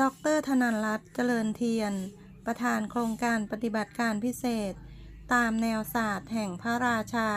ดรธนันรัตน์เจริญเทียน ประธานโครงการปฏิบัติการพิเศษ ตามแนวศาสตร์แห่งพระราชา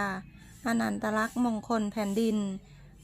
อนันตลักษณ์มงคลแผ่นดิน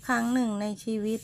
ครั้งหนึ่งในชีวิต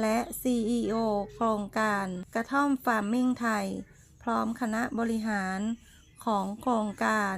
และ CEO โครงการกระท่อมฟาร์มมิ่งไทย พร้อมคณะบริหารของโครงการ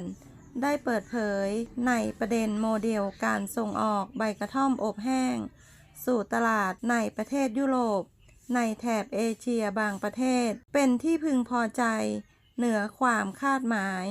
ได้เปิดเผยในประเด็นโมเดลการส่งออกใบกระท่อมอบแห้ง สู่ตลาดในประเทศยุโรป ในแถบเอเชียบางประเทศ เป็นที่พึงพอใจ เหนือความคาดหมาย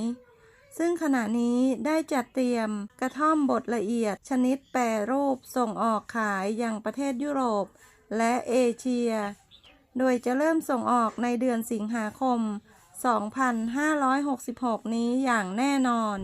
ซึ่งขณะนี้ได้จัดเตรียมกระท่อมบดละเอียดชนิดแปรรูปส่งออกขายยังประเทศยุโรป และเอเชีย โดยจะเริ่มส่งออกในเดือนสิงหาคม 2566 นี้อย่างแน่นอน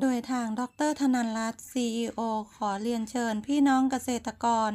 โดยทางดรธนันรัตน์ CEO ขอเรียนเชิญพี่น้องเกษตรกร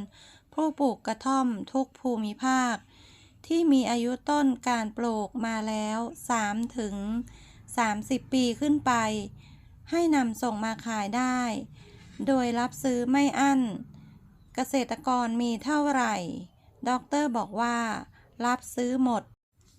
ผู้ปลูกกระท่อมทุกภูมิภาค ที่มีอายุต้นการปลูกมาแล้ว3ถึง30 ปีขึ้นไป ให้นำส่งมาขายได้ โดยรับซื้อไม่อั้น เกษตรกรมีเท่าไหร่ ด็อกเตอร์บอกว่า รับซื้อหมด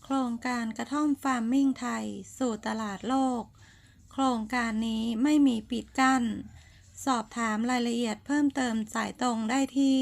โครงการกระท่อมฟาร์มมิ่งไทย สู่ตลาดโลก โครงการนี้ไม่มีปิดกั้น สอบถามรายละเอียดเพิ่มเติมสายตรงได้ที่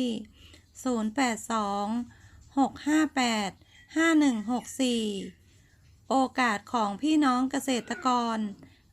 082 658 5164 โอกาสของพี่น้องเกษตรกร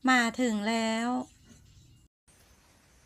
มาถึงแล้ว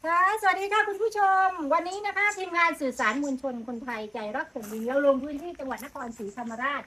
ค่ะสวัสดีค่ะคุณผู้ชม วันนี้นะคะทีมงานสื่อสารมวลชนคนไทยใจรักแผ่นดินเราลงพื้นที่จังหวัดนครศรีธรรมราช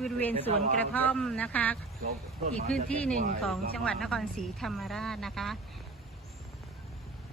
บริเวณสวนกระท่อมนะคะ อีกพื้นที่หนึ่งของจังหวัดนครศรีธรรมราชนะคะ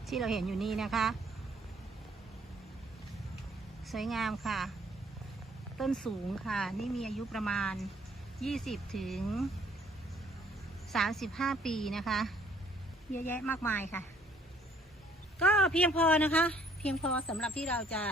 ที่เราเห็นอยู่นี่นะคะ สวยงามค่ะ ต้นสูงค่ะ นี่มีอายุประมาณ 20 ถึง 35 ปีนะคะ เยอะแยะมากมายค่ะ ก็เพียงพอนะคะ เพียงพอสำหรับที่เราจะ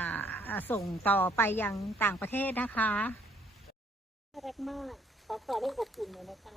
าส่งต่อไปยังต่างประเทศนะคะน่ารักมาก ขอต่อได้อบอุ่นเลยนะคะ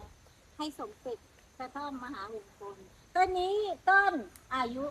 ให้สมเด็จกระท่อมมหามงคลต้นนี้ต้นอายุ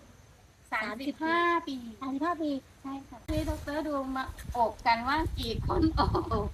สามสิบห้าปีสามสิบห้าปีใช่ค่ะที่ดรดูมาอบกันว่ากี่คนอบ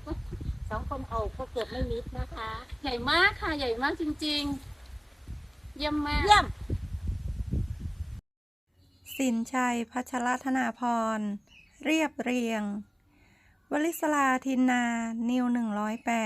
สองคนโอบก็เกือบไม่มิดนะคะ ใหญ่มากค่ะ ใหญ่มากจริง ๆ เยี่ยมมากเยี่ยมสินชัยพัชรธนาพร เรียบเรียง วลิศลาทินนา นิว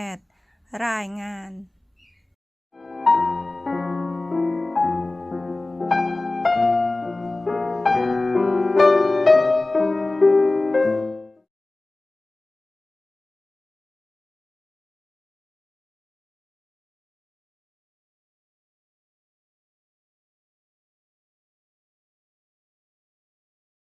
108 รายงาน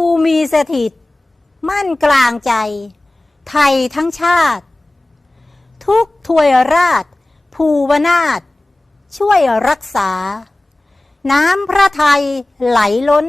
ผู้มีสถิต มั่นกลางใจ ไทยทั้งชาติ ทุกถวยราช ภูวนาถช่วยรักษา น้ำพระไทยไหลล้น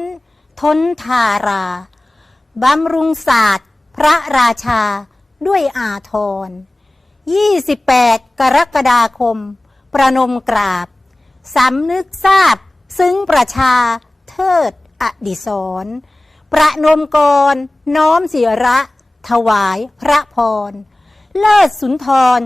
ทนทาราบำรุงศาสตร์ พระราชาด้วยอาทร 28 กรกฎาคม ประนมกราบ สำนึกทราบ ซึ้งประชาเทิดอดิศร ประนมกร น้อมเสียระ ถวายพระพร เลิศสุนทร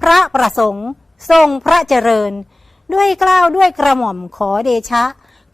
พระประสงค์ ทรงพระเจริญ ด้วยเกล้าวด้วยกระหม่อมขอเดชะ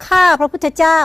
ข้าพระพุทธเจ้า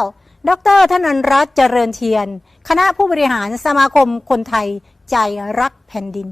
ดรธนันรัตน์เจริญเทียน คณะผู้บริหารสมาคมคนไทยใจรักแผ่นดิน